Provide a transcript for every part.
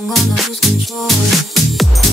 I'm gonna lose control.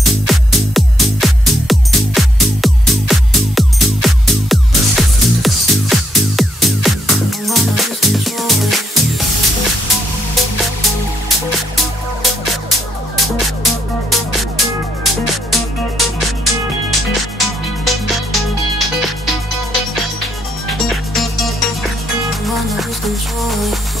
I'm gonna lose control.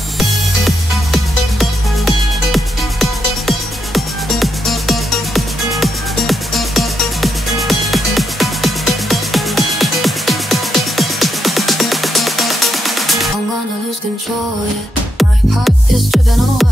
Control. Yeah. My heart is tripping on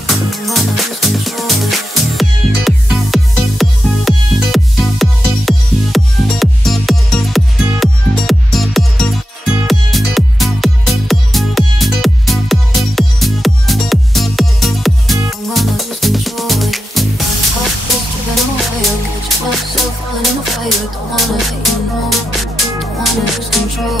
myself in the fire. Don't wanna let you know. Don't wanna lose control.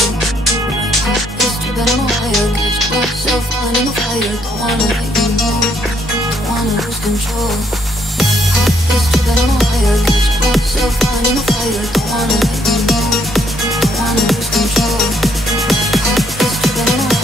My heart is tripping on wire. Catch myself fire. Don't wanna let you know. Don't wanna lose control. My heart is tripping on wire. Catch myself fire. Don't wanna let you know. Don't wanna lose control. My heart is tripping on the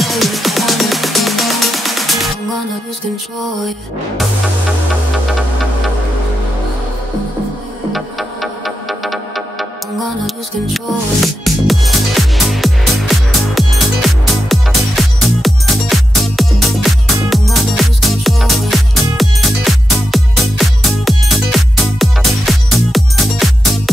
fire. Don't wanna. I'm gonna lose control. Gonna control.